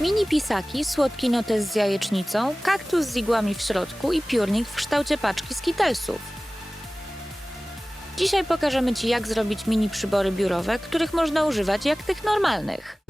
Mini pisaki, słodki notes z jajecznicą, kaktus z igłami w środku i piórnik w kształcie paczki skitelsów. Dzisiaj pokażemy Ci, jak zrobić mini przybory biurowe, których można używać jak tych normalnych.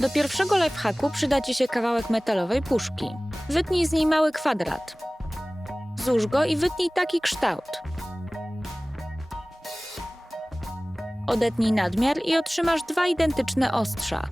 Do pierwszego lifehacku przyda Ci się kawałek metalowej puszki. Wytnij z niej mały kwadrat. Złóż go i wytnij taki kształt. Odetnij nadmiar i otrzymasz dwa identyczne ostrza.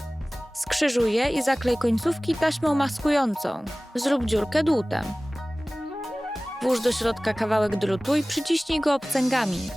Skrzyżuj je i zaklej końcówki taśmą maskującą. Zrób dziurkę dłutem. Włóż do środka kawałek drutu i przyciśnij go obcęgami.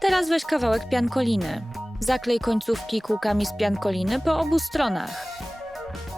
Teraz weź kawałek piankoliny. Zaklej końcówki kółkami z piankoliny po obu stronach.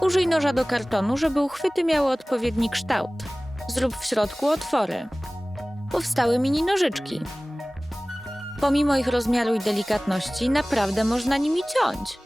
Użyj noża do kartonu, żeby uchwyty miały odpowiedni kształt. Zrób w środku otwory. Powstały mini nożyczki. Pomimo ich rozmiaru i delikatności, naprawdę można nimi ciąć.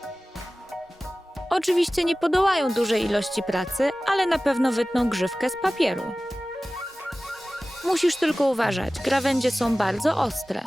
Oczywiście nie podołają dużej ilości pracy, ale na pewno wytną grzywkę z papieru. Musisz tylko uważać, krawędzie są bardzo ostre.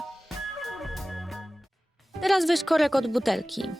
Teraz weź korek od butelki.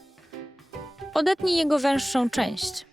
Odetnij jego węższą część.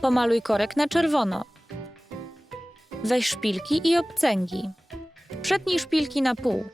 Pomaluj korek na czerwono. Weź szpilki i obcęgi. Przetnij szpilki na pół.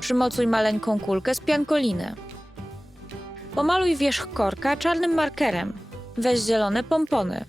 Przymocuj maleńką kulkę z piankoliny. Pomaluj wierzch korka czarnym markerem. Weź zielone pompony.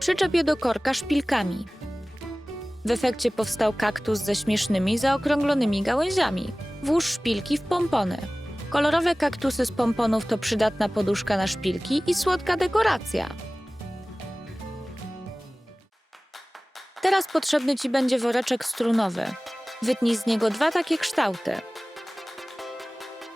Przyczep je do korka szpilkami. W efekcie powstał kaktus ze śmiesznymi, zaokrąglonymi gałęziami. Włóż szpilki w pompony. Kolorowe kaktusy z pomponów to przydatna poduszka na szpilki i słodka dekoracja. Teraz potrzebny Ci będzie woreczek strunowy. Wytnij z niego dwa takie kształty.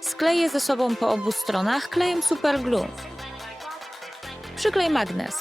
Sklej je ze sobą po obu stronach klejem superglue. Przyklej magnes.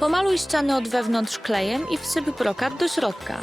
Pomaluj ściany od wewnątrz klejem i wsyp brokat do środka.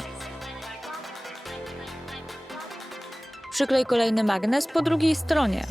Przyklej kolejny magnes po drugiej stronie.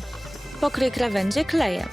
Pokryj krawędzie klejem.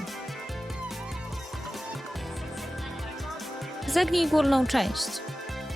Zegnij górną część.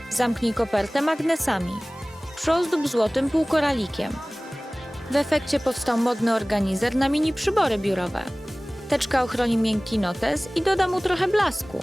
Zamknij kopertę magnesami. Przyozdób złotym półkoralikiem. W efekcie powstał modny organizer na mini przybory biurowe. Teczka ochroni miękki notes i doda mu trochę blasku.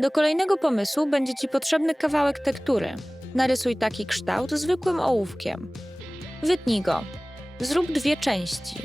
Do kolejnego pomysłu będzie Ci potrzebny kawałek tektury. Narysuj taki kształt zwykłym ołówkiem. Wytnij go. Zrób dwie części.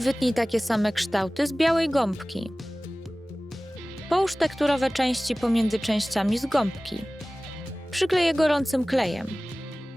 Wytnij takie same kształty z białej gąbki. Połóż tekturowe części pomiędzy częściami z gąbki. Przyklej je gorącym klejem.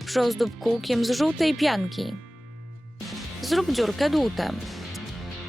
Przyozdób kółkiem z żółtej pianki. Zrób dziurkę dłutem.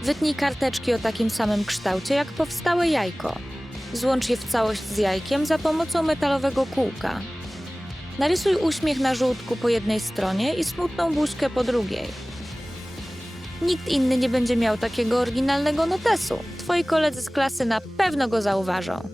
Wytnij karteczki o takim samym kształcie jak powstałe jajko. Złącz je w całość z jajkiem za pomocą metalowego kółka. Narysuj uśmiech na żółtku po jednej stronie i smutną buźkę po drugiej. Nikt inny nie będzie miał takiego oryginalnego notesu. Twoi koledzy z klasy na pewno go zauważą.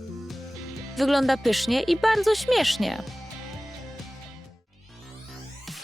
Wygląda pysznie i bardzo śmiesznie.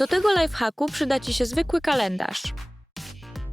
Do tego lifehacku przyda Ci się zwykły kalendarz.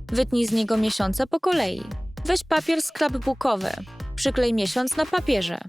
Wytnij z niego miesiące po kolei. Weź papier scrapbookowy. Przyklej miesiąc na papierze.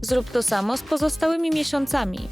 Zrób to samo z pozostałymi miesiącami.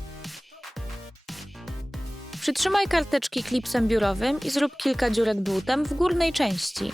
Przytrzymaj karteczki klipsem biurowym i zrób kilka dziurek dłutem w górnej części.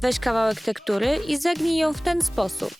Weź kawałek tektury i zegnij ją w ten sposób.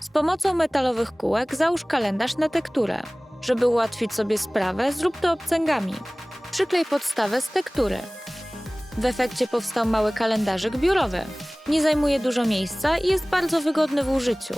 Z pomocą metalowych kółek załóż kalendarz na tekturę. Żeby ułatwić sobie sprawę, zrób to obcęgami. Przyklej podstawę z tektury. W efekcie powstał mały kalendarzyk biurowy. Nie zajmuje dużo miejsca i jest bardzo wygodny w użyciu.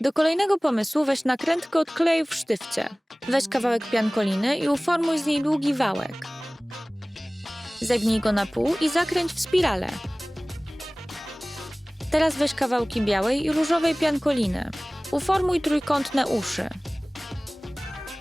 Do kolejnego pomysłu weź nakrętkę od kleju w sztywcie. Weź kawałek piankoliny i uformuj z niej długi wałek. Zegnij go na pół i zakręć w spirale. Teraz weź kawałki białej i różowej piankoliny. Uformuj trójkątne uszy.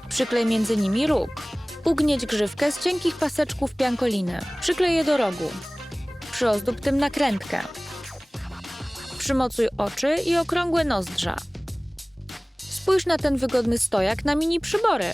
Przyklej między nimi róg. Ugnieć grzywkę z cienkich paseczków piankoliny. Przyklej je do rogu. Przyozdób tym nakrętkę. Przymocuj oczy i okrągłe nozdrza. Spójrz na ten wygodny stojak na mini przybory.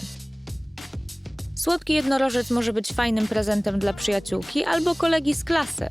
Słodki jednorożec może być fajnym prezentem dla przyjaciółki albo kolegi z klasy.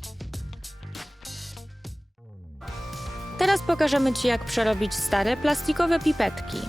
Teraz pokażemy Ci, jak przerobić stare plastikowe pipetki.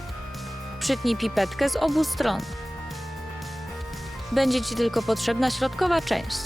Przytnij pipetkę z obu stron. Będzie Ci tylko potrzebna środkowa część.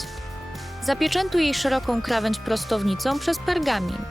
Zapieczętuj jej szeroką krawędź prostownicą przez pergamin.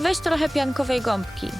Weź trochę piankowej gąbki.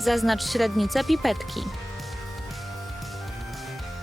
Zaznacz średnicę pipetki.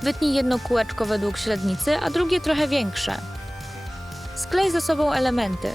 Wytnij jedno kółeczko według średnicy, a drugie trochę większe. Sklej ze sobą elementy.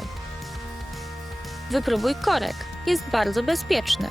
Wypróbuj korek. Jest bardzo bezpieczny.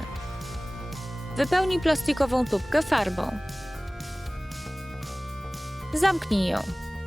Wypełnij plastikową tubkę farbą. Zamknij ją.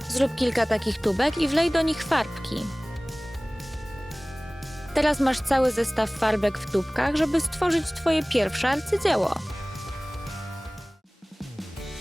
Zrób kilka takich tubek i wlej do nich farbki. Teraz masz cały zestaw farbek w tubkach, żeby stworzyć Twoje pierwsze arcydzieło.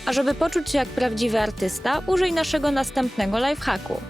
A żeby poczuć się jak prawdziwy artysta, użyj naszego następnego lifehacku.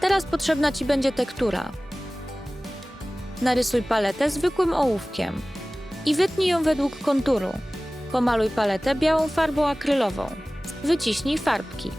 Teraz potrzebna Ci będzie tektura. Narysuj paletę zwykłym ołówkiem i wytnij ją według konturu. Pomaluj paletę białą farbą akrylową. Wyciśnij farbki.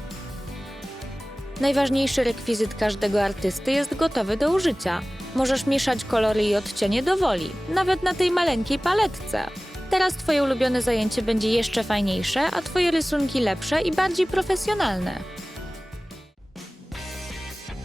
Najważniejszy rekwizyt każdego artysty jest gotowy do użycia. Możesz mieszać kolory i odcienie do woli, nawet na tej maleńkiej paletce. Teraz Twoje ulubione zajęcie będzie jeszcze fajniejsze, a Twoje rysunki lepsze i bardziej profesjonalne.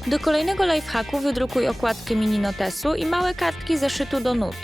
Do kolejnego lifehacku wydrukuj okładkę mini notesu i małe kartki zeszytu do nut.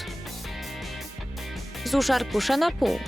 Złóż arkusze na pół.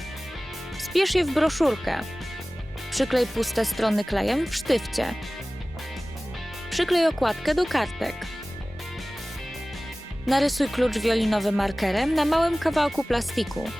Zbierz je w broszurkę. Przyklej puste strony klejem w sztywcie. Przyklej okładkę do kartek. Narysuj klucz wiolinowy markerem na małym kawałku plastiku.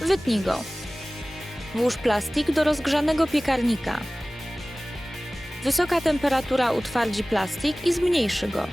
Wytnij go. Włóż plastik do rozgrzanego piekarnika. Wysoka temperatura utwardzi plastik i zmniejszy go.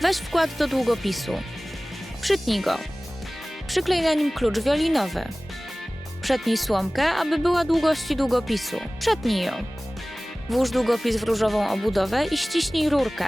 Weź wkład do długopisu. Przytnij go. Przyklej na nim klucz wiolinowy. Przetnij słomkę, aby była długości długopisu. Przetnij ją. Włóż długopis w różową obudowę i ściśnij rurkę.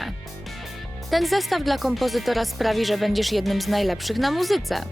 Ten zestaw dla kompozytora sprawi, że będziesz jednym z najlepszych na muzyce.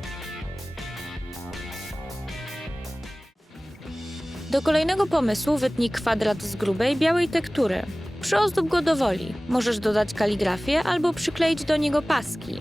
Do kolejnego pomysłu wytnij kwadrat z grubej, białej tektury. Przyozdób go do woli. Możesz dodać kaligrafię albo przykleić do niego paski.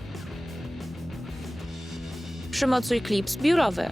Przymocuj klips biurowy.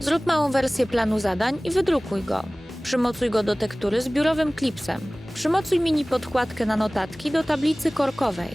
Zrób małą wersję planu zadań i wydrukuj go. Przymocuj go do tektury z biurowym klipsem. Przymocuj mini podkładkę na notatki do tablicy korkowej.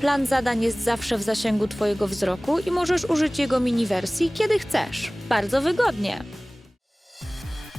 Plan zadań jest zawsze w zasięgu Twojego wzroku i możesz użyć jego mini wersji kiedy chcesz. Bardzo wygodnie.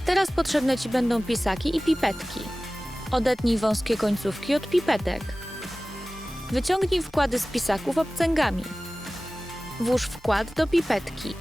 Teraz potrzebne Ci będą pisaki i pipetki. Odetnij wąskie końcówki od pipetek. Wyciągnij wkłady z pisaków obcęgami. Włóż wkład do pipetki.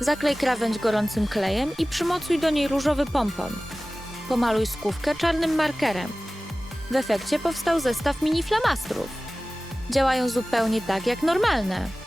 Zaklej krawędź gorącym klejem i przymocuj do niej różowy pompon. Pomaluj skówkę czarnym markerem. W efekcie powstał zestaw mini flamastrów. Działają zupełnie tak jak normalne.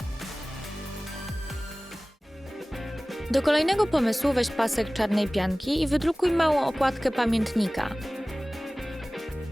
Do kolejnego pomysłu weź pasek czarnej pianki i wydrukuj małą okładkę pamiętnika.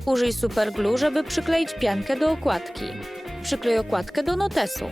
Użyj superglue, żeby przykleić piankę do okładki. Przyklej okładkę do notesu.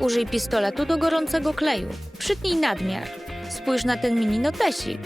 Użyj pistoletu do gorącego kleju. Przytnij nadmiar. Spójrz na ten mini notesik.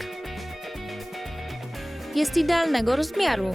Jest idealnego rozmiaru.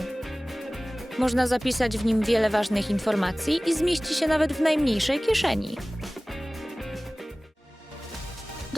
Można zapisać w nim wiele ważnych informacji i zmieści się nawet w najmniejszej kieszeni.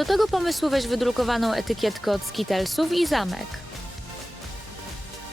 Do tego pomysłu weź wydrukowaną etykietkę od Skittlesów i zamek.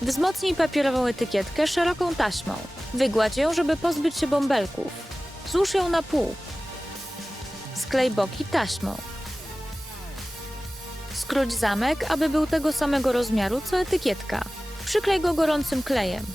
Wzmocnij papierową etykietkę szeroką taśmą. Wygładź ją, żeby pozbyć się bąbelków. Złóż ją na pół. Sklej boki taśmą. Skróć zamek, aby był tego samego rozmiaru co etykietka. Przyklej go gorącym klejem.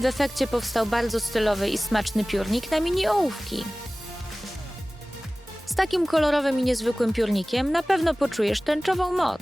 W efekcie powstał bardzo stylowy i smaczny piórnik na mini ołówki. Takim kolorowym i niezwykłym piórnikiem na pewno poczujesz tęczową moc.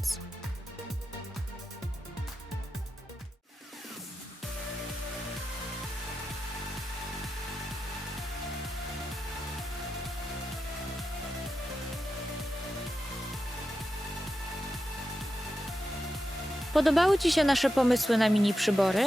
Podobały Ci się nasze pomysły na mini przybory?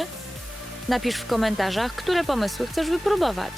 Napisz w komentarzach, które pomysły chcesz wypróbować.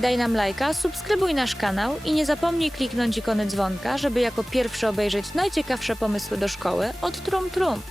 Daj nam lajka, subskrybuj nasz kanał i nie zapomnij kliknąć ikony dzwonka, żeby jako pierwszy obejrzeć najciekawsze pomysły do szkoły od Trum Trum.